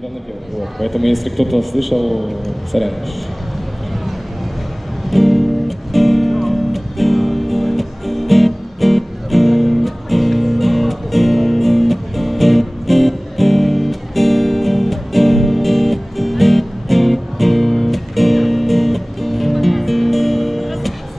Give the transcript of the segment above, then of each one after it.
Вот. Поэтому, если кто-то слышал, сорян.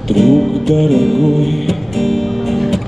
Друг дорогой,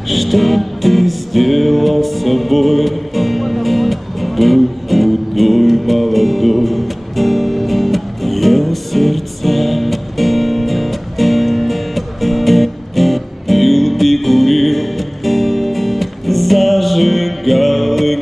что ты сделал с собой?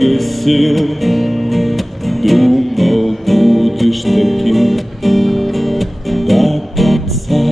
И гасил. Думал, будешь таким до конца.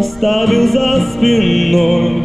Оставил за спиной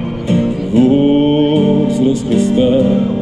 возраст Христа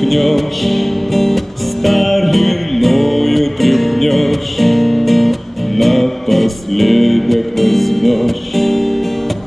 рискнешь, стариною тряхнешь, напоследок возьмешь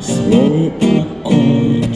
свой аккорд.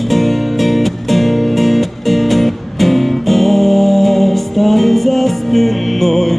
Оставил за спиной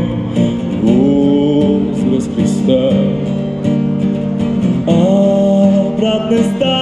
возраст Христа Обратной стороной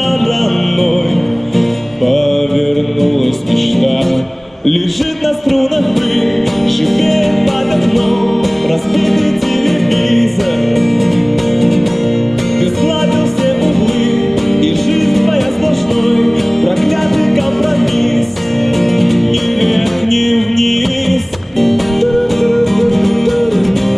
Лежит на струнах пыль, живет под окном Разбитый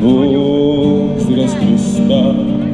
Бог воскресна.